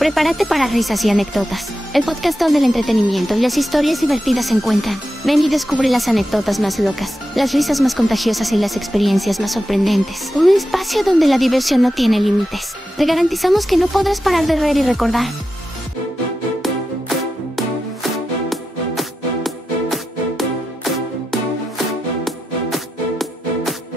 Prepárate para risas y anécdotas. El podcast donde el entretenimiento y las historias divertidas se encuentran. Ven y descubre las anécdotas más locas, las risas más contagiosas y las experiencias más sorprendentes. Un espacio donde la diversión no tiene límites. Te garantizamos que no podrás parar de reír y recordar.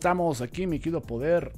Estamos aquí, mi querido poder,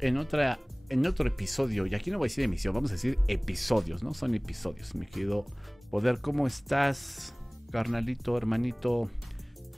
en otra, en otro episodio. Y aquí no voy a decir emisión, vamos a decir episodios, ¿no? Son episodios, mi querido poder. ¿Cómo estás, carnalito, hermanito,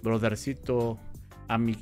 brothercito?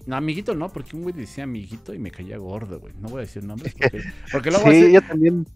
no, amiguito no, porque un güey decía amiguito y me caía gordo, güey. No voy a decir nombres porque, porque luego sí, yo también.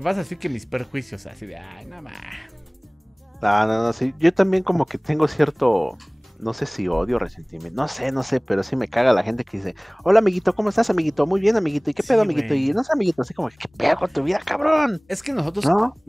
Vas a decir que mis perjuicios, así de, ay, nada más. No, no, no, sí. Yo también como que tengo cierto no sé si odio, resentimiento, no sé, no sé, pero sí me caga la gente que dice, hola amiguito, ¿cómo estás amiguito? Muy bien amiguito, ¿y qué pedo amiguito? Y no sé amiguito, así como, ¿qué pedo con tu vida, cabrón? Es que nosotros,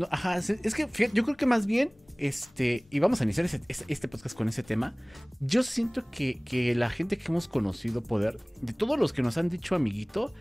ajá, es que yo creo que más bien, este, y vamos a iniciar este podcast con ese tema, yo siento que, que la gente que hemos conocido poder, de todos los que nos han dicho amiguito,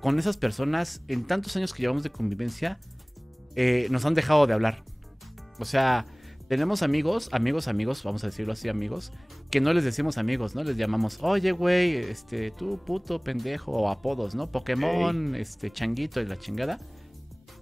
con esas personas, en tantos años que llevamos de convivencia, eh, nos han dejado de hablar. O sea, tenemos amigos, amigos, amigos, vamos a decirlo así, amigos, que no les decimos amigos, ¿no? Les llamamos, oye, güey, este, tú puto pendejo, o apodos, ¿no? Pokémon, este, changuito y la chingada.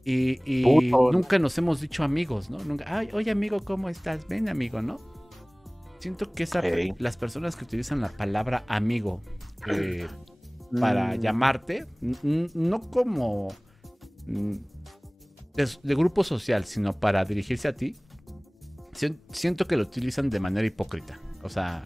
Y, nunca nos hemos dicho amigos, ¿no? Nunca, ay, oye, amigo, ¿cómo estás? Ven, amigo, ¿no? Siento que esa, las personas que utilizan la palabra amigo eh, para mm. llamarte, no como mm, de grupo social, sino para dirigirse a ti, siento que lo utilizan de manera hipócrita. O sea,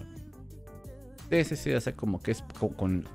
ese sí, hace como que es con,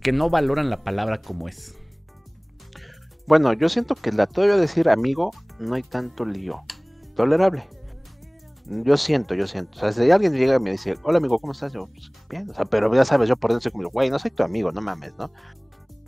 que no valoran la palabra como es. Bueno, yo siento que la todavía decir amigo no hay tanto lío. Tolerable. Yo siento, yo siento. O sea, si alguien llega y me dice, hola amigo, ¿cómo estás? Yo, pues, bien, o sea, pero ya sabes, yo por dentro soy como, güey, no soy tu amigo, no mames, ¿no?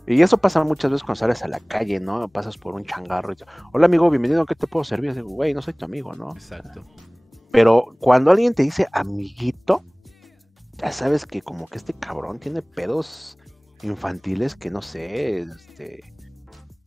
Y eso pasa muchas veces cuando sales a la calle, ¿no? Pasas por un changarro y hola amigo, bienvenido, ¿qué te puedo servir? Y digo, güey, no soy tu amigo, ¿no? Exacto. Pero cuando alguien te dice amiguito, ya sabes que como que este cabrón tiene pedos infantiles que no sé, este,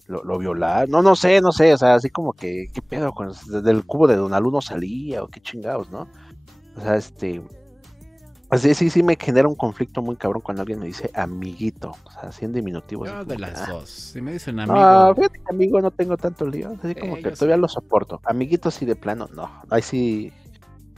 lo, violar, no, no sé, no sé, o sea, así como que, ¿qué pedo? Con, desde el cubo de Don Aluno salía o qué chingados, ¿no? O sea, este, Así sí, sí me genera un conflicto muy cabrón cuando alguien me dice amiguito, o sea, así en diminutivo. Yo de las ah". dos. Si me dicen amigo. No, fíjate que amigo no tengo tanto lío. Así como que todavía lo soporto. Amiguito sí de plano, no. Ahí sí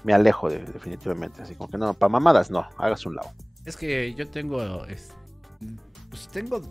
me alejo definitivamente. Así como que no, para mamadas no, hagas un lado. Es que yo tengo. pues tengo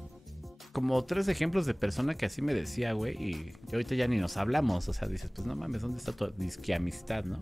como tres ejemplos de persona que así me decía, güey. Y ahorita ya ni nos hablamos. O sea, dices, pues no mames, ¿dónde está tu disque amistad, no?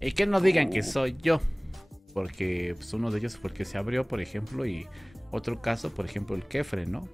Y que no digan que soy yo porque pues, uno de ellos fue el que se abrió, por ejemplo, y otro caso, por ejemplo, el Kefre, ¿no?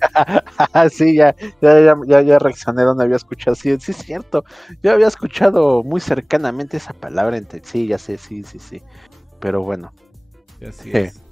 sí, ya, ya, ya, ya, reaccioné donde había escuchado. Sí, sí, es cierto. Yo había escuchado muy cercanamente esa palabra. Entre... Sí, ya sé, sí, sí, sí. Pero bueno. Así es.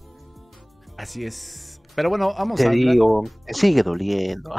Así es. Pero bueno, vamos a hablar. digo, sigue doliendo.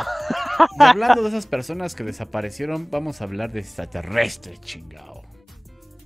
hablando de esas personas que desaparecieron, vamos a hablar de extraterrestres, chingao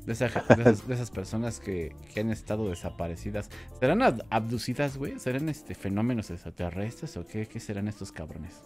de, esas, personas que, han estado desaparecidas. ¿Serán abducidas, güey? ¿Serán este fenómenos extraterrestres o qué, qué serán estos cabrones?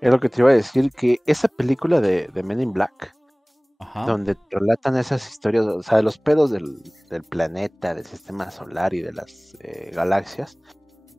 Es lo que te iba a decir, que esa película de, Men in Black, donde relatan esas historias, o sea, de los pedos del, planeta, del sistema solar y de las eh, galaxias,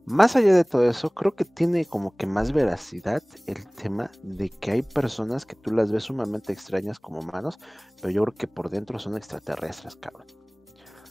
más allá de todo eso, creo que tiene como que más veracidad el tema de que hay personas que tú las ves sumamente extrañas como humanos, pero yo creo que por dentro son extraterrestres, cabrón.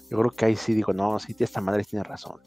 Yo creo que ahí sí digo, no, sí, esta madre tiene razón.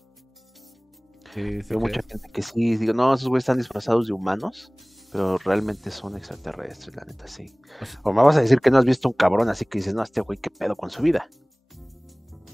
Sí, Hay mucha gente que sí, digo, no, esos güeyes están disfrazados de humanos, pero realmente son extraterrestres, la neta, sí. O me vas a decir que no has visto un cabrón así que dices, no, este güey, ¿qué pedo con su vida?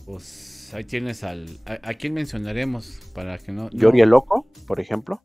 Pues ahí tienes al. ¿A, quién mencionaremos? Para que no. Yori el Loco, por ejemplo.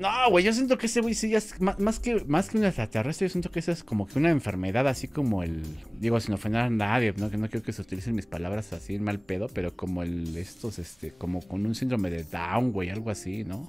No, güey, yo siento que ese güey sí ya es más, que, más que un extraterrestre, yo siento que eso es como que una enfermedad, así como el. Digo, sin ofender a nadie, ¿no? Que no quiero que se utilicen mis palabras así en mal pedo, pero como el. Estos, este, como con un síndrome de Down, güey, algo así, ¿no?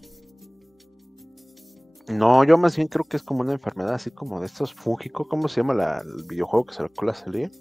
No, yo más bien creo que es como una enfermedad así como de estos fúngicos. ¿Cómo se llama la, el videojuego que sacó la serie?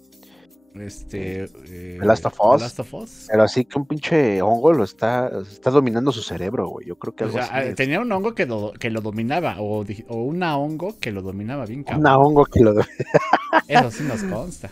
Este. Eh, Last of Us. Last of Us. Pero así que un pinche hongo lo está, está dominando su cerebro, güey. Yo creo que algo así Tenía un hongo que lo, que lo dominaba, o, o una hongo que lo dominaba bien cabrón. Una hongo que lo dominaba. Eso sí nos consta.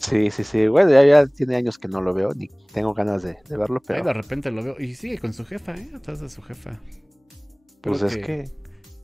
Sí, sí, sí. Bueno, ya, tiene años que no lo veo, ni tengo ganas de, verlo, pero. de repente lo veo. Y sigue con su jefa, ¿eh? Atrás de su jefa. pues es que.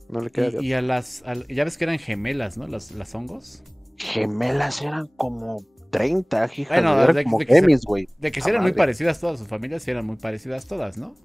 No le queda. Y, a las. ya ves que eran gemelas, ¿no? Las, las hongos. Gemelas eran como 30, hija. Bueno, de, como de, güey. De que sí eran muy parecidas todas sus familias, sí eran muy parecidas todas, ¿no?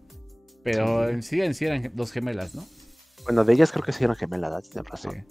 Pero en sí, en sí eran dos gemelas, ¿no? Bueno, de ellas creo que sí eran gemelas, tienes razón.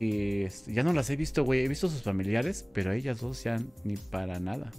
Y este, ya no las he visto, güey. He visto sus familiares, pero ellas dos ya ni para nada.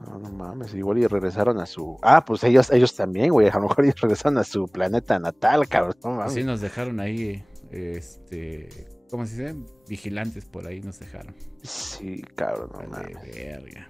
No, no mames, igual y regresaron a su. Ah, pues ellos, ellos también, güey. A lo mejor ellos regresaron a su planeta natal, cabrón. No Así nos dejaron ahí, este, ¿cómo se dice? Vigilantes por ahí nos dejaron. Sí, cabrón, no mames. Verga.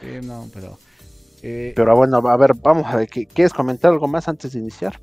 Sí, no, pero. Eh, pero bueno, a ver, vamos a ver, ¿quieres comentar algo más antes de iniciar?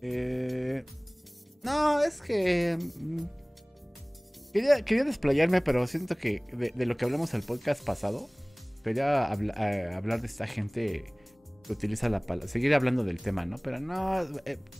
Eh, no, es que. Mm, quería, quería desplayarme, pero siento que de, lo que hablamos el podcast pasado, quería eh, hablar de esta gente que utiliza la palabra, seguir hablando del tema, ¿no? Pero no,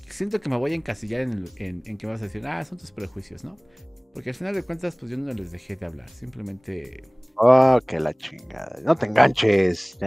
siento que me voy a encasillar en, en, en, que vas a decir, ah, son tus prejuicios, ¿no? Porque al final de cuentas, pues yo no les dejé de hablar. Simplemente. Oh, que la chingada. No te enganches.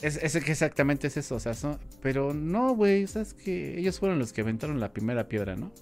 Es, es que exactamente es eso. O sea, pero no, güey. Sabes que ellos fueron los que aventaron la primera piedra, ¿no?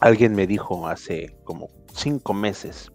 Alguien me dijo hace como cinco meses.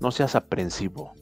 No seas aprensivo.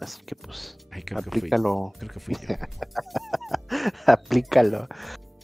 Así que pues. aplícalo. creo que fui yo. aplícalo.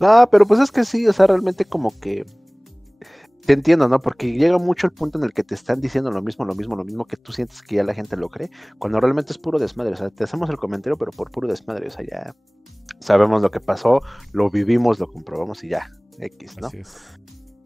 No, pero pues es que sí, o sea, realmente como que te entiendo, ¿no? Porque llega mucho el punto en el que te están diciendo lo mismo, lo mismo, lo mismo, que tú sientes que ya la gente lo cree, cuando realmente es puro desmadre. O sea, te hacemos el comentario, pero por puro desmadre. O sea, ya sabemos lo que pasó, lo vivimos, lo comprobamos y ya, X, ¿no?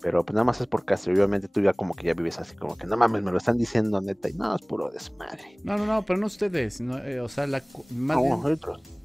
Pero pues nada más es por Castro. Obviamente tú ya como que ya vives así, como que no mames, me lo están diciendo neta y no, es puro desmadre. No, no, no, pero no ustedes. Eh, o sea, la, más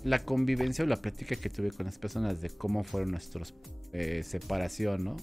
la convivencia o la práctica que tuve con las personas de cómo fueron nuestros eh, separación, ¿no?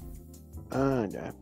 Ah, ya.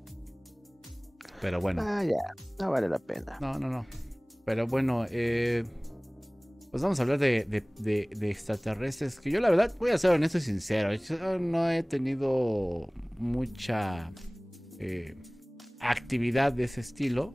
Pero bueno. Ah, ya. No vale la pena. No, no, no. Pero bueno, eh, pues vamos a hablar de, extraterrestres. Que yo, la verdad, voy a ser honesto y sincero. Yo no he tenido mucha eh, actividad de ese estilo.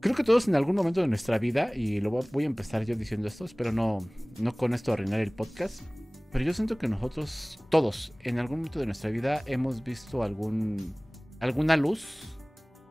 Creo que todos en algún momento de nuestra vida, y lo voy a empezar yo diciendo esto, espero no, no con esto arruinar el podcast. Pero yo siento que nosotros, todos, en algún momento de nuestra vida hemos visto algún, alguna luz,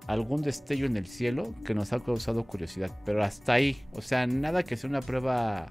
algún destello en el cielo que nos ha causado curiosidad. Pero hasta ahí, o sea, nada que sea una prueba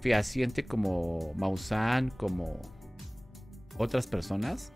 fehaciente como Maussan, como otras personas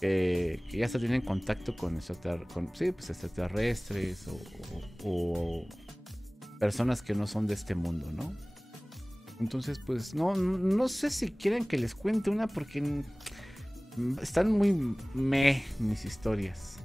que ya se tienen contacto con, con sí, pues extraterrestres o personas que no son de este mundo, ¿no? Entonces, pues no, no sé si quieren que les cuente una porque están muy me mis historias.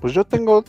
Pues yo tengo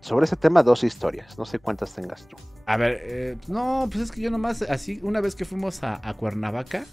sobre ese tema dos historias. No sé cuántas tengas tú. A ver, eh, no, pues es que yo nomás, así, una vez que fuimos a, Cuernavaca,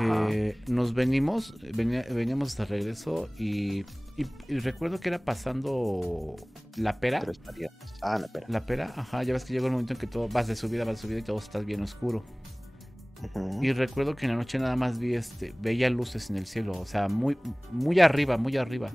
eh, nos venimos, veníamos de regreso y y, recuerdo que era pasando la pera. Ah, la pera. La pera, ajá, ya ves que llegó el momento en que todo vas de subida, vas de subida y todo está bien oscuro. Y recuerdo que en la noche nada más vi este, veía luces en el cielo, o sea, muy, muy arriba, muy arriba.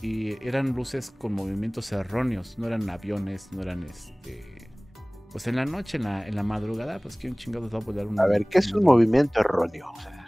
Y eran luces con movimientos erróneos, no eran aviones, no eran este. Pues en la noche, en la, en la madrugada, pues que un chingado va a volar un. A ver, ¿qué es un movimiento erróneo? O sea,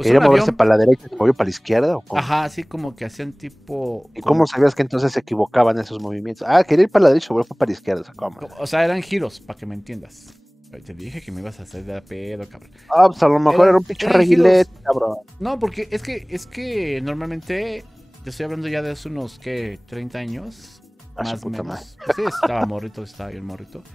pues ¿Quería moverse para la derecha y se movió para la izquierda? ¿o Ajá, así como que hacían tipo. ¿Y cómo sabías que entonces se equivocaban esos movimientos? Ah, quería ir para la derecha y se movió para la izquierda. O sea, eran giros, para que me entiendas. Te dije que me ibas a hacer de pedo, cabrón. Ah, pues a lo mejor era, un pinche reguilete, cabrón. No, porque es que, es que normalmente, te estoy hablando ya de hace unos, ¿qué? 30 años. más o menos. Sí, estaba morrito, estaba bien morrito.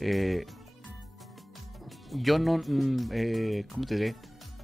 Eh, yo no, mm, eh, ¿cómo te diré?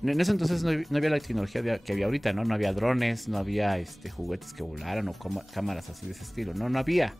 En ese entonces no, había la tecnología que había ahorita, ¿no? No había drones, no había este, juguetes que volaran o cámaras así de ese estilo. No, no había.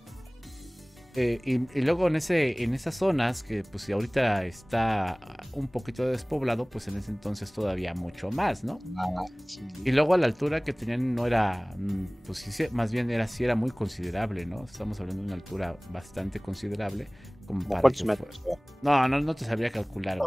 Eh, y, luego en ese en esas zonas que pues si ahorita está un poquito despoblado pues en ese entonces todavía mucho más no ah, y luego a la altura que tenían no era mm, pues sí, más bien era sí era muy considerable no estamos hablando de una altura bastante considerable para metros? no no no te sabría calcular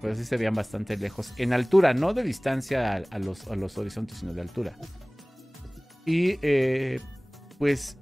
pues sí se veían bastante lejos en altura no de distancia a, los a los horizontes sino de altura y eh, pues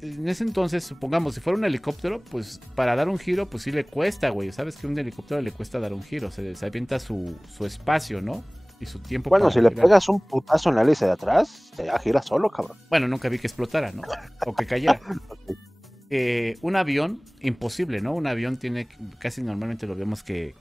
en ese entonces, supongamos, si fuera un helicóptero, pues para dar un giro, pues sí le cuesta, güey. Sabes que a un helicóptero le cuesta dar un giro, se, se avienta su, espacio, ¿no? Y su tiempo. Bueno, si le pegas un putazo en la hélice de atrás, te gira solo, cabrón. Bueno, nunca vi que explotara, ¿no? O que cayera. Eh, un avión, imposible, ¿no? Un avión tiene, casi normalmente lo vemos que,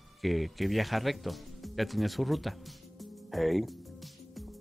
viaja recto, ya tiene su ruta.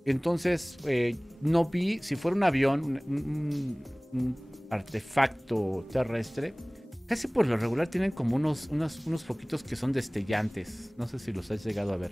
Entonces, eh, no vi, si fuera un avión, un, artefacto terrestre, casi por lo regular tienen como unos, unos, unos foquitos que son destellantes. No sé si los has llegado a ver.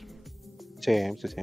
Sí, sí, sí.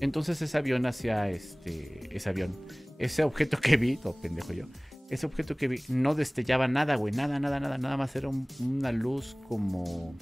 Entonces ese avión hacía este. Ese avión. Ese objeto que vi, oh, pendejo yo. Ese objeto que vi no destellaba nada, güey. Nada, nada, nada. Nada más era una luz como.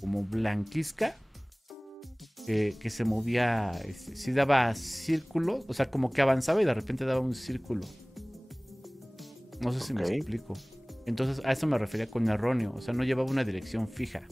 como blanquizca. Eh, que se movía. Si este, daba círculo. O sea, como que avanzaba y de repente daba un círculo. No sé si me explico. Entonces, a eso me refería con erróneo. O sea, no llevaba una dirección fija.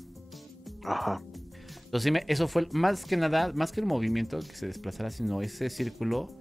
Ajá. Entonces, eso fue más que nada, más que el movimiento que se desplazara, sino ese círculo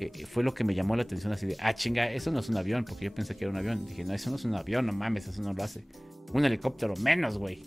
eh, fue lo que me llamó la atención. Así de, ah, chinga, eso no es un avión, porque yo pensé que era un avión. Dije, no, eso no es un avión, no mames, eso no lo hace. Un helicóptero, menos, güey.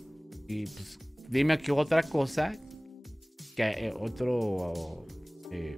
Y pues, dime aquí otra cosa, que eh, otro eh,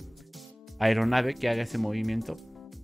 aeronave que haga ese movimiento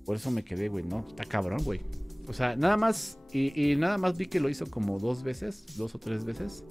por eso me quedé, güey, ¿no? Está cabrón, güey. O sea, nada más, y, nada más vi que lo hizo como dos veces, dos o tres veces.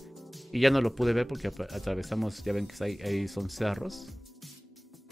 Y ya no lo pude ver porque atravesamos, ya ven que ahí, son cerros.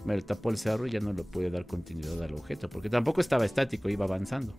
Me tapó el cerro y ya no lo pude dar continuidad al objeto. Porque tampoco estaba estático, iba avanzando.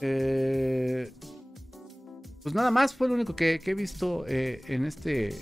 Eh, pues nada más fue lo único que, he visto eh, en este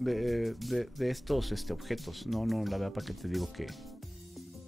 de, de, estos este, objetos. No, no, la verdad, para que te digo que,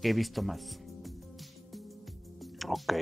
he visto más. Ok.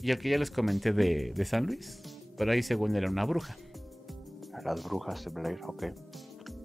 Y el que ya les comenté de, de San Luis, pero ahí según era una bruja. Las brujas de Blair, ok.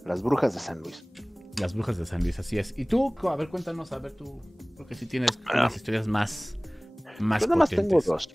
Las brujas de San Luis. Las brujas de San Luis, así es. Y tú, a ver, cuéntanos, a ver tú, porque si tienes ah. unas historias más, más Yo nada más tengo dos.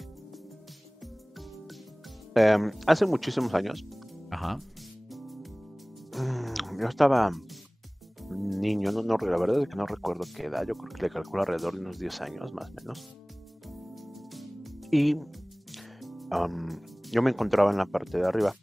Em, hace muchísimos años. Ajá. Mm, yo estaba niño, no, no, la verdad es que no recuerdo qué edad, yo creo que le calculo alrededor de unos 10 años más o menos. Y yo me encontraba en la parte de arriba,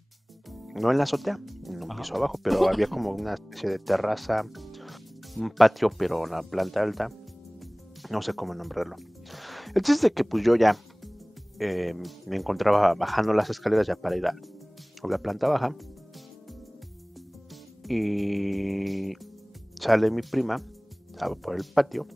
no en la azotea, en un piso abajo, pero había como una especie de terraza, un patio, pero en la planta alta, no sé cómo nombrarlo. El chiste es que pues yo ya eh, me encontraba bajando las escaleras ya para ir a la planta baja y sale mi prima por el patio,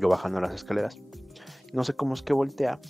yo bajando las escaleras. No sé cómo es que voltea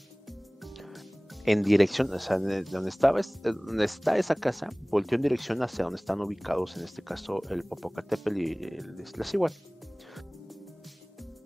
en dirección, o sea, donde estaba, donde está esa casa, volteó en dirección hacia donde están ubicados, en este caso, el Popocatépetl y el, la igual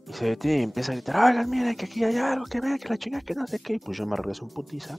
Y se detiene y empieza a gritar, oigan, miren que aquí hay algo, que vean, que la chinga, que no sé qué. pues yo me regreso un putiza.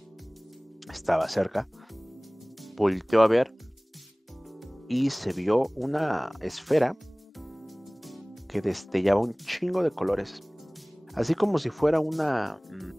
Estaba cerca. Volteó a ver y se vio una esfera que destellaba un chingo de colores. Así como si fuera una... Mm, ¿Qué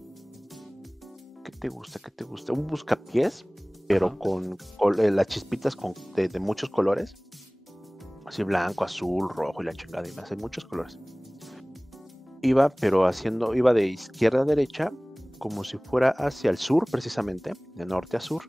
te gusta? ¿Qué te gusta? Un buscapiés, pero con, eh, las chispitas con, de, muchos colores. Así blanco, azul, rojo y la chingada y más. Hay muchos colores. Iba, pero haciendo, iba de izquierda a derecha, como si fuera hacia el sur, precisamente, de norte a sur.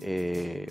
Eh,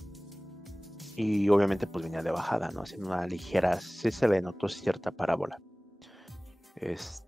y obviamente pues venía de bajada, ¿no? Haciendo una ligera, sí se le notó cierta parábola. Este,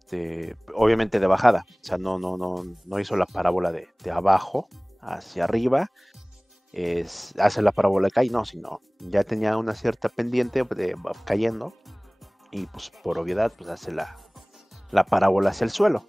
obviamente de bajada, o sea, no, no, no, no hizo la parábola de, abajo hacia arriba, es, hace la parábola de ahí, no, sino ya tenía una cierta pendiente de, cayendo y pues por obviedad pues hace la, la parábola hacia el suelo.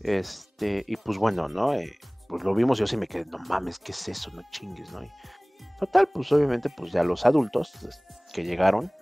Este, y pues bueno, ¿no? Eh, pues lo vimos, yo sí me quedé, no mames, ¿qué es eso? No chingues, ¿no? total, pues obviamente, pues ya los adultos pues, que llegaron,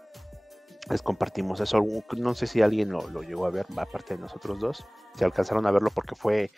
les compartimos eso. No sé si alguien lo, lo llegó a ver, aparte de nosotros dos, si alcanzaron a verlo porque fue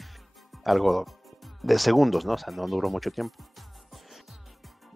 algo de segundos, ¿no? O sea, no duró mucho tiempo.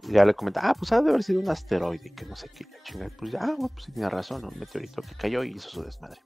Ya le comenta, ah, pues ha de haber sido un asteroide, que no sé qué, la Pues ya, ah, pues tenía razón, un meteorito que cayó y hizo su desmadre.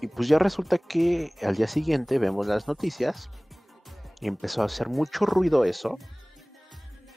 Y pues ya resulta que al día siguiente vemos las noticias y empezó a hacer mucho ruido eso.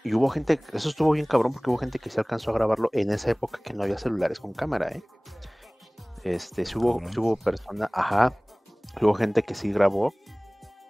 Y hubo gente, eso estuvo bien cabrón porque hubo gente que se alcanzó a grabarlo en esa época que no había celulares con cámara, ¿eh? Este, si hubo, hubo personas, ajá, hubo gente que sí grabó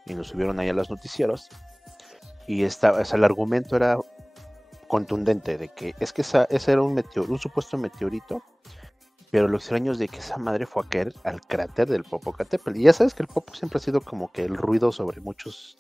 y lo subieron ahí a los noticieros. Y esta, el argumento era contundente de que es que ese era un meteor, un supuesto meteorito pero lo extraño es de que esa madre fue a caer al cráter del Popocatépetl. Y ya sabes que el Popo siempre ha sido como que el ruido sobre muchos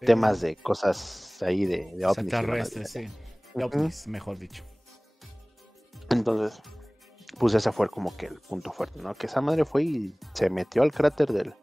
temas de cosas ahí de, de ovnis. sí. De ovnis, mejor dicho. Entonces, pues ese fue como que el punto fuerte, ¿no? Que esa madre fue y se metió al cráter del,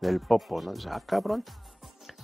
del Popo, ¿no? O sea, ah, cabrón.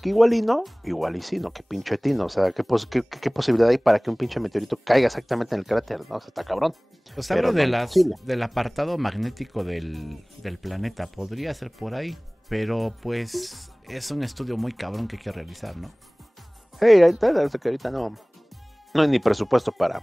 Que igual y no, igual y sí, ¿no? Que pinche tino, o sea, ¿qué, qué, posibilidad hay para que un pinche meteorito caiga exactamente en el cráter, ¿no? O sea, está cabrón. Pues hablo de las, del apartado magnético del, planeta, podría ser por ahí, pero pues es un estudio muy cabrón que hay que realizar, ¿no? Hey, ahorita no, no hay ni presupuesto para,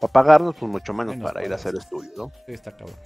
para pagarnos, pues mucho menos, para ir a hacer estudios, ¿no? Sí, está cabrón.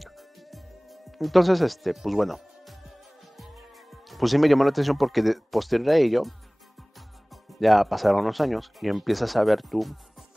Entonces, este, pues bueno, pues sí me llamó la atención porque de, posterior a ello, ya pasaron los años y empiezas a ver tú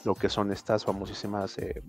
lo que son estas famosísimas eh,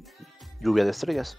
lluvias de estrellas.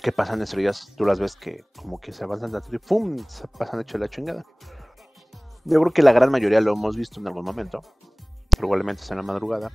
Que pasan estrellas, tú las ves que como que se avanzan y ¡pum! se pasan hecho la chingada. Yo creo que la gran mayoría lo hemos visto en algún momento. Probablemente es en la madrugada.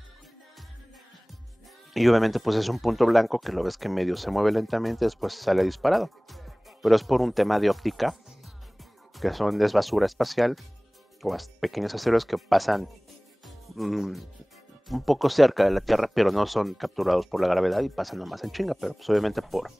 Y obviamente pues es un punto blanco que lo ves que medio se mueve lentamente, después sale disparado. Pero es por un tema de óptica que son de basura espacial o pequeños asteroides que pasan mm, un poco cerca de la Tierra, pero no son capturados por la gravedad y pasan nomás en chinga, pero pues obviamente por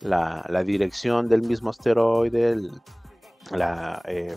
la, dirección del mismo asteroide, la, eh,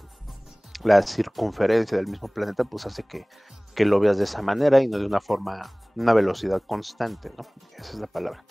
la circunferencia del mismo planeta, pues hace que, que, lo veas de esa manera y no de una forma, una velocidad constante, ¿no? Esa es la palabra.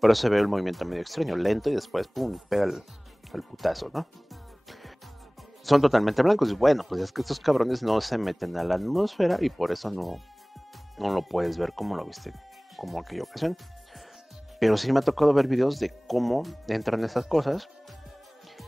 Pero se ve el movimiento medio extraño, lento y después, pum, pega el, el putazo, ¿no? son totalmente blancos. Y bueno, pues es que estos cabrones no se meten a la atmósfera y por eso no, no lo puedes ver como lo viste como aquella ocasión. Pero sí me ha tocado ver videos de cómo entran esas cosas.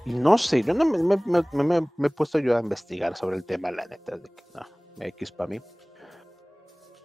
Y no sé, yo no me, he puesto yo a investigar sobre el tema, la neta, de que no, X para mí.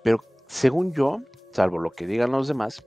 Pero según yo, salvo lo que digan los demás,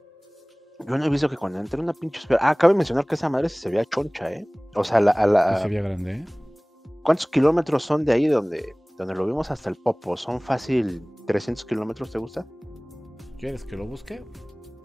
yo no he visto que cuando entre una pinche Ah, cabe mencionar que esa madre se veía choncha, ¿eh? O sea, la. la se veía grande, ¿eh? ¿Cuántos kilómetros son de ahí donde, donde lo vimos hasta el Popo? ¿Son fácil 300 kilómetros, te gusta? ¿Quieres que lo busque?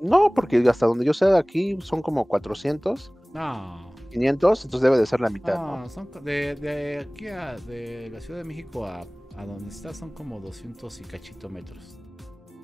No, porque hasta donde yo sé de aquí son como 400. No. 500, entonces debe de ser la mitad. No, son de, de, aquí a de la Ciudad de México a, a donde está son como 200 y cachito metros.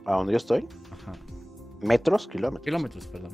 ¿A donde yo estoy? Ajá. ¿Metros? Kilómetros. Kilómetros, perdón.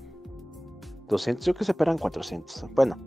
200, yo que se esperan 400. Bueno,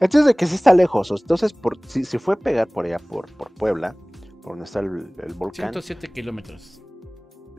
entonces de que sí está lejos. Entonces, por, si, si fue pegar por allá, por, por Puebla, por donde está el, volcán. 107 kilómetros.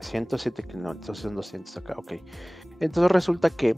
107 kilómetros, entonces son 200 acá, ok. Entonces resulta que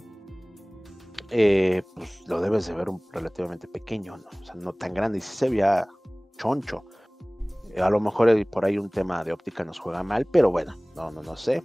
eh, pues, lo debes de ver un, relativamente pequeño, ¿no? O sea, no tan grande. Y si se veía choncho. A lo mejor por ahí un tema de óptica nos juega mal, pero bueno, no, no, no sé.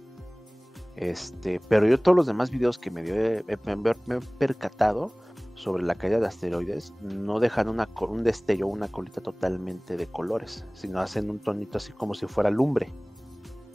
Este, pero yo todos los demás videos que me, dio, me he percatado sobre la caída de asteroides no dejan una, un destello una colita totalmente de colores, sino hacen un tonito así como si fuera lumbre.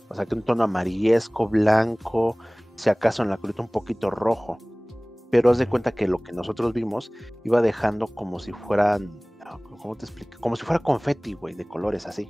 O sea que un tono amarillesco, blanco, si acaso en la colita un poquito rojo. Pero haz de cuenta que lo que nosotros vimos iba dejando como si fueran, ah, ¿cómo te explico? Como si fuera confeti, güey, de colores así.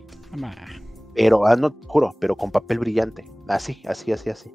Pero, ah, no, juro, pero con papel brillante. Así, así, así, así.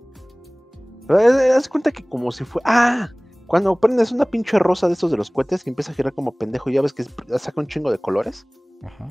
Eh, haz cuenta que como si fuera, ah, cuando prendes una pinche rosa de estos de los cohetes y empieza a girar como pendejo, ya ves que saca un chingo de colores.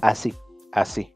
Así, así.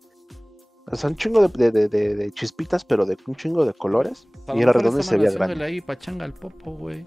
O sea, un chingo de, chispitas, pero de un chingo de colores. y era redondo y se veía grande. ahí pachanga al popo, güey.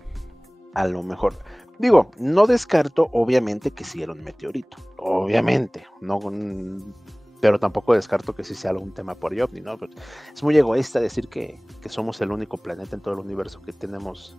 A lo mejor. Digo, no descarto, obviamente, que sí era un meteorito. Obviamente. No, pero tampoco descarto que sí sea algún tema por ovni, ¿no? Pues, es muy egoísta decir que, que, somos el único planeta en todo el universo que tenemos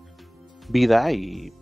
vida y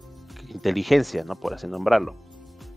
inteligencia, ¿no? Por así nombrarlo.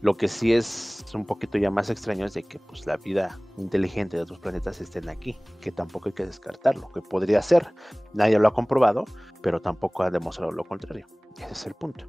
Lo que sí es un poquito ya más extraño es de que pues la vida inteligente de otros planetas estén aquí, que tampoco hay que descartarlo, que podría ser. Nadie lo ha comprobado, pero tampoco ha demostrado lo contrario. Ese es el punto.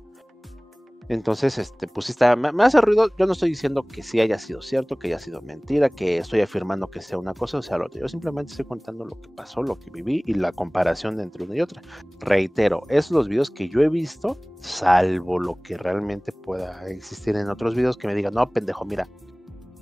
Entonces, este, pues está, me, hace ruido. Yo no estoy diciendo que sí haya sido cierto, que haya sido mentira, que estoy afirmando que sea una cosa o sea la otra. Yo simplemente estoy contando lo que pasó, lo que viví y la comparación entre una y otra. Reitero, esos los videos que yo he visto, salvo lo que realmente pueda existir en otros videos que me digan, no, pendejo, mira,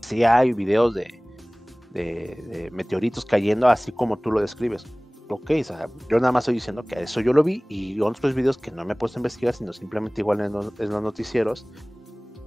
sí hay videos de, de meteoritos cayendo así como tú lo describes ok, o sea, yo nada más estoy diciendo que eso yo lo vi y otros videos que no me he puesto a investigar, sino simplemente igual en los, noticieros,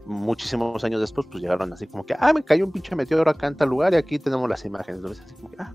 muchísimos años después, pues llegaron así como que, ah, me cayó un pinche meteoro acá en tal lugar y aquí tenemos las imágenes. Entonces, así como que, ah,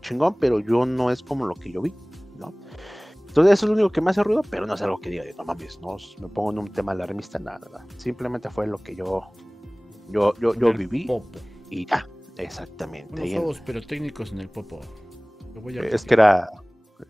chingón, pero yo no es como lo que yo vi, ¿no? Entonces, eso es lo único que me hace ruido, pero no es algo que diga, no mames, no me pongo en un tema alarmista, nada, nada. Simplemente fue lo que yo, yo, yo, yo viví. Y ya, exactamente. Unos juegos pero técnicos en el popo es que era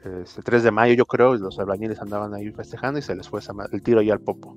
el 3 de mayo, yo creo, y los albañiles andaban ahí festejando y se les fue el tiro ya al popo.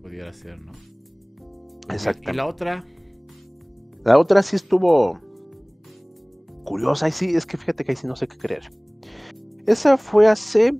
Pudiera ser, ¿no? Exacto. ¿Y la otra? La otra sí estuvo curiosa, y sí, es que fíjate que ahí sí no sé qué creer. Esa fue hace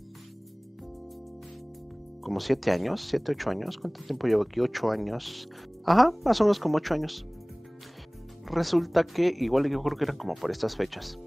como 7 años, 7, 8 años. ¿Cuánto tiempo llevo aquí? 8 años. Ajá, más o menos como 8 años. Resulta que, igual yo creo que eran como por estas fechas.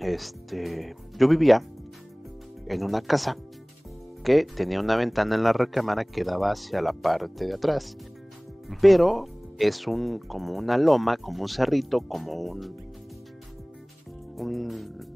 Este, yo vivía en una casa que tenía una ventana en la recámara que daba hacia la parte de atrás. Pero es un como una loma, como un cerrito, como un un,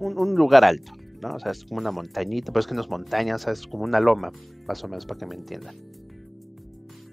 un, lugar alto, ¿no? O sea, es como una montañita, pero es que no es montaña, es como una loma, más o menos para que me entiendan.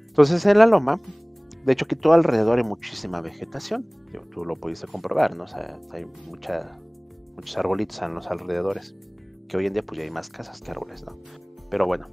Entonces en la loma de hecho, aquí todo alrededor hay muchísima vegetación. Tú lo pudiste comprobar, ¿no? O sea, hay mucha, muchos arbolitos en los alrededores. Que hoy en día, pues ya hay más casas que árboles, ¿no? Pero bueno.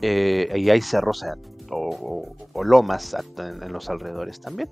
Eh, ahí hay cerros o, lomas en, los alrededores también.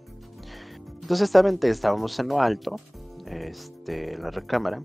Entonces, esta vente estábamos en lo alto, este, en la recámara,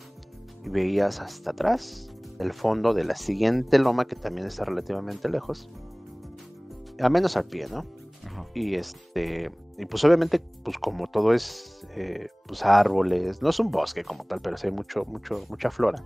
y veías hasta atrás el fondo de la siguiente loma que también está relativamente lejos. A menos al pie, ¿no? Y este, y pues obviamente, pues como todo es eh, pues árboles, no es un bosque como tal, pero sí hay mucho, mucho, mucha flora.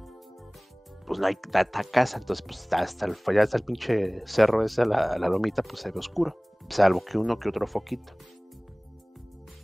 Pues no hay tanta casa, entonces pues hasta el, ya hasta el pinche cerro esa, la, la lomita, pues se ve oscuro, salvo que uno que otro foquito.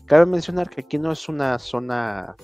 Cabe mencionar que aquí no es una zona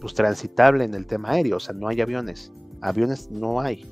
pues transitable en el tema aéreo, o sea, no hay aviones. Aviones no hay.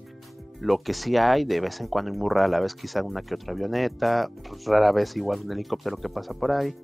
Lo que sí hay de vez en cuando, y muy rara la vez, quizá una que otra avioneta, rara vez igual un helicóptero que pasa por ahí,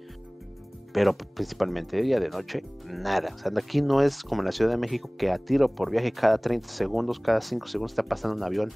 pero principalmente de día, de noche, nada. O sea, aquí no es como en la Ciudad de México que a tiro por viaje cada 30 segundos, cada 5 segundos está pasando un avión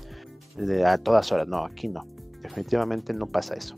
a todas horas. No, aquí no. Definitivamente no pasa eso.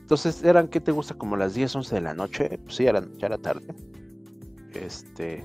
Entonces eran, ¿qué te gusta? Como las 10, 11 de la noche. Pues sí, era, ya era tarde. Este,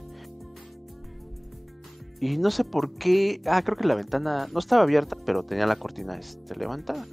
y no sé por qué. Ah, creo que la ventana no estaba abierta, pero tenía la cortina este, levantada.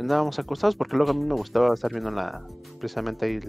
Andábamos acostados porque luego a mí me gustaba estar viendo la, precisamente ahí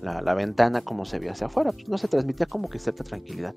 la, ventana, como se veía hacia afuera. Pues no se transmitía como que cierta tranquilidad.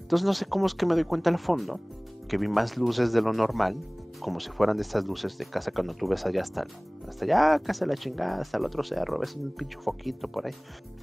Entonces no sé cómo es que me doy cuenta al fondo que vi más luces de lo normal, como si fueran de estas luces de casa cuando tú ves allá hasta, hasta allá, casa de la chingada, hasta el otro cerro, ves un pinche foquito por ahí.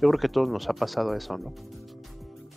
Yo creo que a todos nos ha pasado eso, ¿no?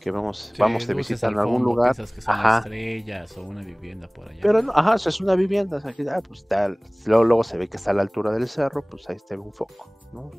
Que vamos, vamos de visita en algún lugar. Que son ajá. estrellas o una vivienda por allá. Pero no, ajá, es una vivienda, o sea, que, ah, pues tal, luego, luego, se ve que está a la altura del cerro, pues ahí está un foco, ¿no?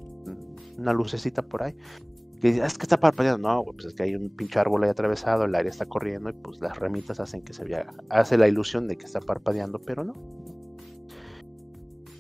Una lucecita por ahí. Que es que está parpadeando, no, pues es que hay un pinche árbol ahí atravesado, el aire está corriendo y pues las ramitas hacen que se vea, hace la ilusión de que está parpadeando, pero no,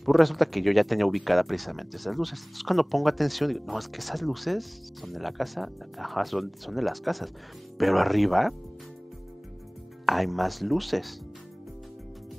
pues resulta que yo ya tenía ubicada precisamente esas luces. Entonces cuando pongo atención, digo, no, es que esas luces son de la casa, ajá, son, son de las casas. Pero arriba hay más luces.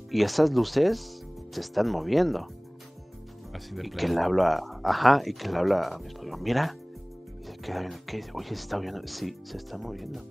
Y esas luces se están moviendo. Así de y que le habla, ajá, y que le habla a mi esposo, mira, y se queda viendo, ¿qué? Oye, se está moviendo, sí, se está moviendo.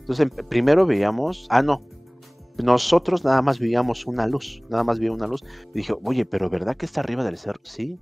Entonces, primero veíamos, ah, no, nosotros nada más veíamos una luz, nada más vi una luz. Y dije, oye, pero ¿verdad que está arriba del cerro? Sí.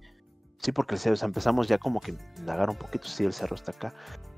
Sí, porque el cerro, empezamos ya como que indagar un poquito, si el cerro está acá.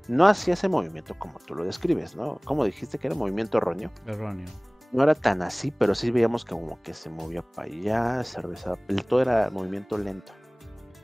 No hacía ese movimiento como tú lo describes, ¿no? Como dijiste que era movimiento erróneo. Erróneo. No era tan así, pero sí veíamos que como que se movía para allá, se regresaba. Todo era movimiento lento.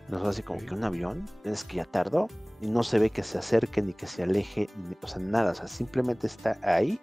No es así como que un avión, es que ya tardó no se ve que se acerque ni que se aleje, ni, o sea, nada, o sea, simplemente está ahí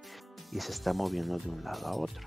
y se está moviendo de un lado a otro.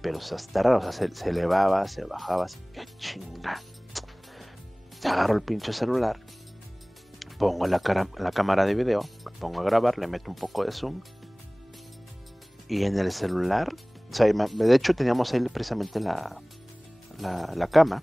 Pero o sea, raro, o sea, se, elevaba, se bajaba, así, qué chinga. Se agarro el pinche celular, pongo la, cara, la cámara de video, me pongo a grabar, le meto un poco de zoom y en el celular, o sea, de hecho teníamos ahí precisamente la, la, la cama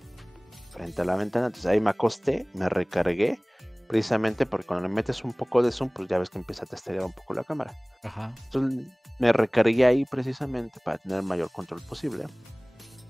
frente a la ventana. Entonces ahí me acosté, me recargué, precisamente porque cuando le metes un poco de zoom, pues ya ves que empieza a testear un poco la cámara. Ajá. Entonces me recargué ahí precisamente para tener el mayor control posible.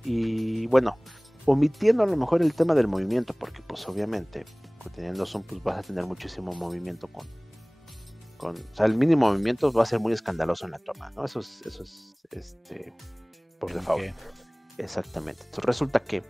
Y bueno, omitiendo a lo mejor el tema del movimiento, porque pues obviamente teniendo zoom pues vas a tener muchísimo movimiento con, con, o sea, el mínimo movimiento va a ser muy escandaloso en la toma, ¿no? Eso es, eso es, este, por default. Exactamente. Entonces resulta que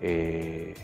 eh,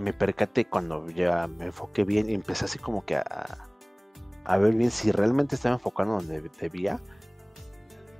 me percaté cuando ya me enfoqué bien y empecé así como que a, ver bien si realmente estaba enfocando donde debía,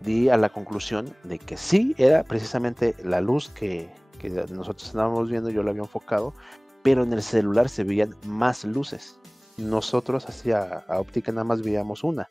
di a la conclusión de que sí era precisamente la luz que, que nosotros estábamos viendo, yo la había enfocado, pero en el celular se veían más luces. Nosotros hacia a óptica nada más veíamos una,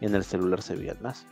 en el celular se veían más.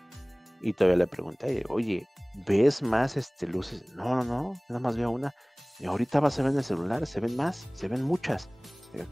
Y todavía le pregunté, oye, ¿ves más este, luces? No, no, no, nada más veo una. Y ahorita vas a ver en el celular, se ven más, se ven muchas.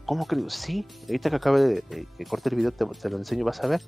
¿Cómo que Sí, ahorita que acabe de, que corte el video te, lo enseño, vas a ver.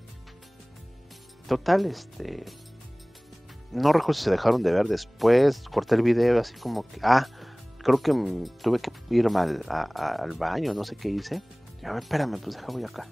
Total, este. No recuerdo si se dejaron de ver después. Corté el video así como que. Ah, creo que tuve que irme al, al baño, no sé qué hice. Y a ver, espérame, pues deja voy acá.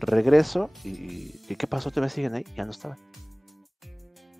Regreso y, ¿qué pasó? ¿Te ves siguen ahí? Ya no estaban.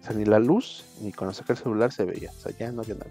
O sea, ni la luz, ni cuando saqué el celular se veía. O sea, ya no había nada.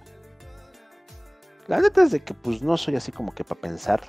La neta es de que pues no soy así como que para pensar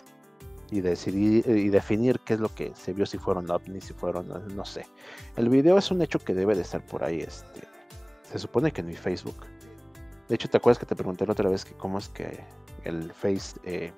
y decidir y definir qué es lo que se vio si fueron ovnis, si fueron, no, sé. El video es un hecho que debe de estar por ahí, este. Se supone que en mi Facebook. De hecho, ¿te acuerdas que te pregunté la otra vez que cómo es que el Face eh,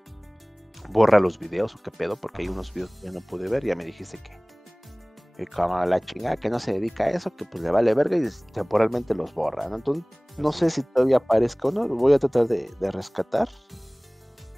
borra los videos o qué pedo? Porque hay unos videos que ya no pude ver, ya me dijiste que, que como la chingada que no se dedica a eso, que pues le vale verga y temporalmente los borra, ¿no? Entonces no sé si todavía aparezca o no. Voy a tratar de, rescatar.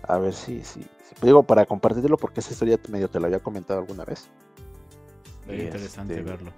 A ver si, si, digo para compartirlo porque esa historia medio te la había comentado alguna vez. Sería interesante este, verlo.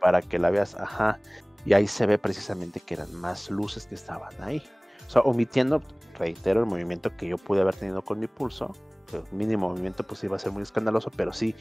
Para que la veas, ajá. Y ahí se ve precisamente que eran más luces que estaban ahí. O sea, omitiendo, reitero, el movimiento que yo pude haber tenido con mi pulso. El mínimo movimiento pues iba a ser muy escandaloso, pero sí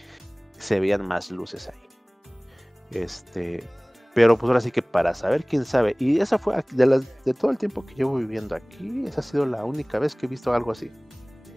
se veían más luces ahí. Este, pero pues ahora sí que para saber quién sabe. Y esa fue de, las, de todo el tiempo que llevo viviendo aquí, esa ha sido la única vez que he visto algo así.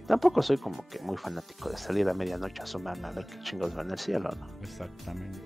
Tampoco soy como que muy fanático de salir a medianoche a asomarme a ver qué chingos va en el cielo, ¿no? Exactamente.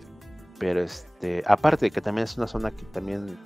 Pero este, aparte de que también es una zona que también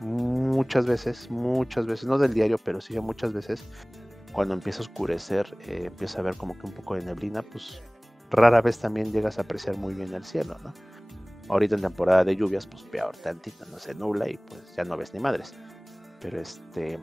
muchas veces, muchas veces, no del diario, pero sí muchas veces, cuando empieza a oscurecer, eh, empieza a ver como que un poco de neblina, pues rara vez también llegas a apreciar muy bien el cielo, ¿no? Ahorita en temporada de lluvias, pues peor tantito, no se nubla y pues ya no ves ni madres. Pero este.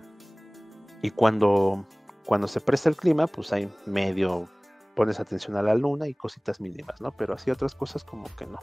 Y cuando, cuando se presta el clima, pues hay medio. Pones atención a la luna y cositas mínimas, ¿no? Pero así otras cosas como que no.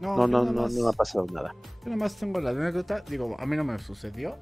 No, no, no, no, no, ha pasado nada. Yo nomás tengo la anécdota, digo, a mí no me sucedió.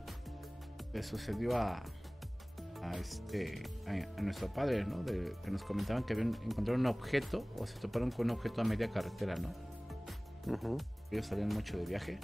Le sucedió a, a este a, nuestro padre, ¿no? De, que nos comentaban que habían encontrado un objeto o se toparon con un objeto a media carretera, ¿no? Ellos salían mucho de viaje.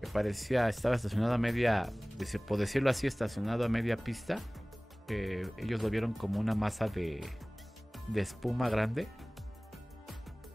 Que parecía, estaba estacionado a media, por decirlo así, estacionado a media pista. Que ellos lo vieron como una masa de, de espuma grande.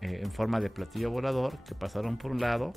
Eh, en forma de platillo volador. Que pasaron por un lado.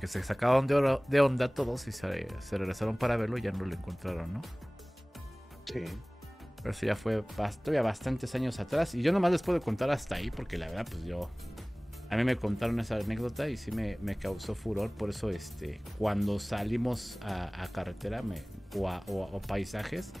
Que se sacaron de, de onda todos y se, regresaron para verlo y ya no lo encontraron, ¿no? Sí. Pero eso ya fue todavía bastantes años atrás. Y yo nomás les puedo contar hasta ahí, porque la verdad, pues yo a mí me contaron esa anécdota y sí me, causó furor. Por eso, este, cuando salimos a, carretera o, a, paisajes,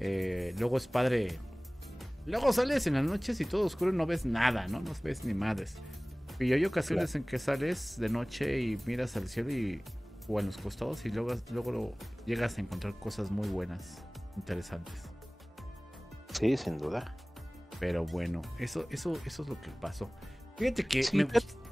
eh, luego es padre. Luego sales en las noches y todo oscuro y no ves nada, ¿no? No ves ni madres. Y hay ocasiones en que sales de noche y miras al cielo y, o en los costados y luego, luego llegas a encontrar cosas muy buenas, interesantes. Sí, sin duda. Pero bueno, eso, eso, eso es lo que pasó. Fíjate que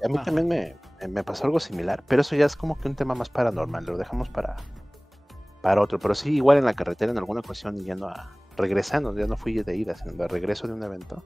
a mí también me, me, pasó algo similar, pero eso ya es como que un tema más paranormal, lo dejamos para, para otro. Pero sí, igual en la carretera en alguna ocasión yendo a, regresando, ya no fui de ida, sino de regreso de un evento,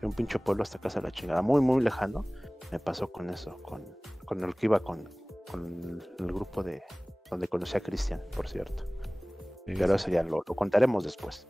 de un pincho pueblo hasta casa de la chingada, muy, muy lejano, me pasó con eso, con, con el que iba con, con el grupo de donde conocí a Cristian, por cierto. Pero eso ya lo, contaremos después.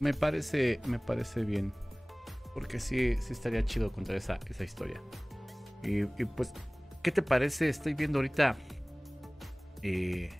Me parece, me parece bien. Porque sí, sí estaría chido contar esa, esa historia. Y, pues, ¿qué te parece? Estoy viendo ahorita eh,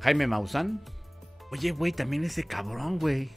Jaime Maussan. Oye, güey, también ese cabrón, güey.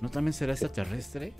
¿No también será extraterrestre?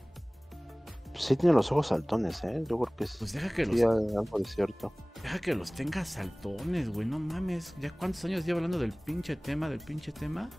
sí tiene los ojos saltones, ¿eh? Yo creo que pues deja que los... algo de cierto. Deja que los tenga saltones, güey, no mames. ¿Ya cuántos años lleva hablando del pinche tema, del pinche tema?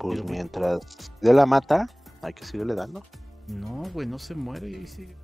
Pues mientras de la mata, hay que seguirle dando. No, güey, no se muere y sigue.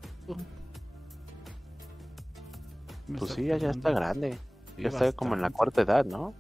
pues sí, ya, está grande. ya está como en la cuarta edad, ¿no?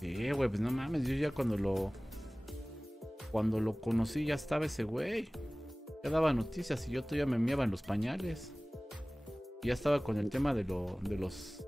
Sí, güey, pues no mames, yo ya cuando lo... Cuando lo conocí ya estaba ese güey. Ya daba noticias y yo todavía me miaba en los pañales. ya estaba con el tema de, lo, de los...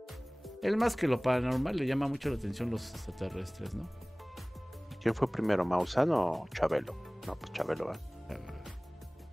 El más que lo paranormal le llama mucho la atención los extraterrestres, ¿no? ¿Quién fue primero, Mausano o Chabelo? No, pues Chabelo, ¿eh?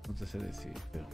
No sé decir, pero...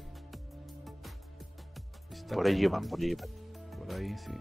por ahí iban, por ahí iban. Por ahí, sí.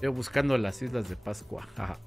Yo buscando las islas de Pascua.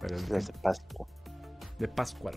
Pero islas de Pascua. De Pascua.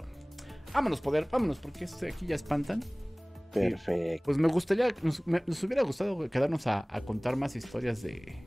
Vámonos, poder, vámonos, porque este, aquí ya espantan. Perfecto. pues me gustaría, nos, hubiera gustado quedarnos a, contar más historias de,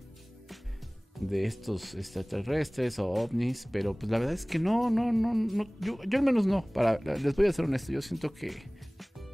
de estos extraterrestres o ovnis, pero pues la verdad es que no, no, no, no yo, al menos no, para, les voy a ser honesto, yo siento que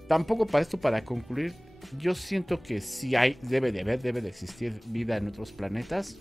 tampoco para esto, para concluir, yo siento que si hay, debe de haber, debe de existir vida en otros planetas,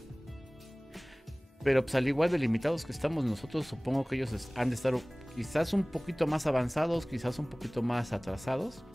pero pues al igual de limitados que estamos nosotros, supongo que ellos han de estar quizás un poquito más avanzados, quizás un poquito más atrasados.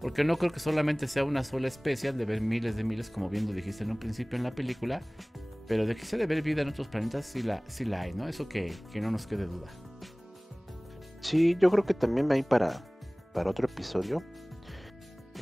Porque no creo que solamente sea una sola especie, de ver miles de miles, como bien lo dijiste en un principio en la película. Pero de que se debe ver vida en otros planetas, sí la, sí la hay, ¿no? Eso que, no nos quede duda. Sí, yo creo que también ir para, para otro episodio.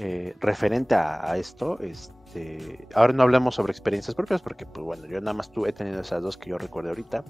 Eh, referente a, esto, este, ahora no hablamos sobre experiencias propias porque, pues bueno, yo nada más tú he tenido esas dos que yo recuerdo ahorita.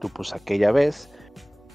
Tú, pues aquella vez.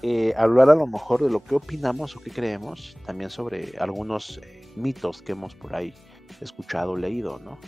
Eh, hablar a lo mejor de lo que opinamos o qué creemos, también sobre algunos eh, mitos que hemos por ahí escuchado, leído, ¿no?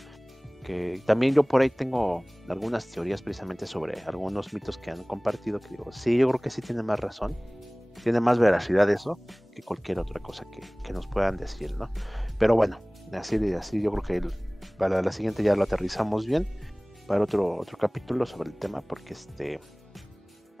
También yo por ahí tengo algunas teorías precisamente sobre algunos mitos que han compartido que digo, sí, yo creo que sí tiene más razón, tiene más veracidad eso que cualquier otra cosa que, que nos puedan decir, ¿no? Pero bueno, así, así yo creo que para la siguiente ya lo aterrizamos bien para otro, otro capítulo sobre el tema, porque este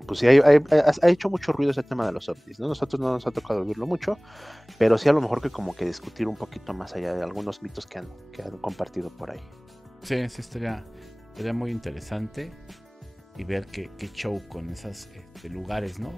pues sí, ha hecho mucho ruido ese tema de los ovnis, ¿no? Nosotros no nos ha tocado oírlo mucho, pero sí a lo mejor que como que discutir un poquito más allá de algunos mitos que han, que han compartido por ahí. Sí, sí, estaría, estaría muy interesante y ver qué, qué show con esos este, lugares, ¿no?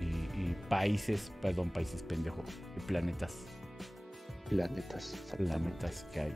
Y, y, países, perdón, países pendejo, y planetas. Planetas. Planetas que hay.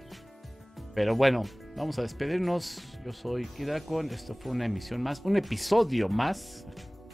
Pero bueno, vamos a despedirnos. Yo soy Idacon. Esto fue una emisión más, un episodio más.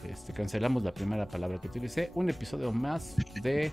Este, cancelamos la primera palabra que utilicé. Un episodio más de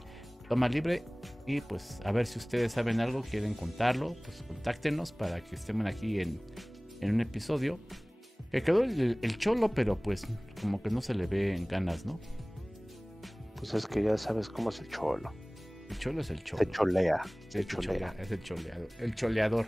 Toma Libre. Y pues a ver si ustedes saben algo, quieren contarlo, pues contáctenos para que estemos aquí en, un episodio. Que quedó el, cholo, pero pues como que no se le ve en ganas, ¿no? Pues es que ya sabes cómo es el cholo. El cholo es el cholo. Se cholea. Se cholea. Es el choleador. El choleador.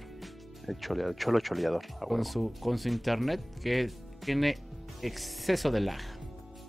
El choleador, cholo choleador. Con su, con su internet que tiene exceso de lag.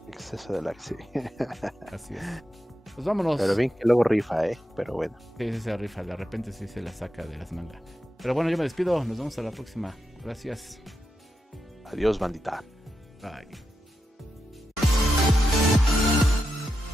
Exceso de lag, sí. Así es. Pues vámonos. Pero bien que luego rifa, ¿eh? Pero bueno. Sí, sí se rifa. De repente sí se la saca de las mangas. Pero bueno, yo me despido. Nos vemos a la próxima. Gracias. Adiós, bandita. Bye.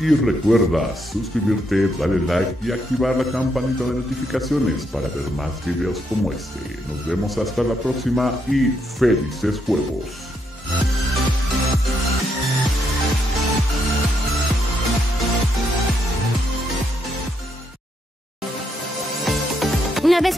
Y recuerda suscribirte, darle like y activar la campanita de notificaciones para ver más videos como este. Nos vemos hasta la próxima y felices juegos.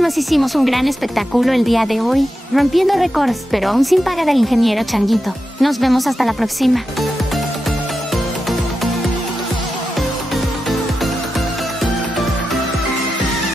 Hicimos un gran espectáculo el día de hoy, rompiendo récords, pero aún sin pagar al ingeniero Changuito. Nos vemos hasta la próxima.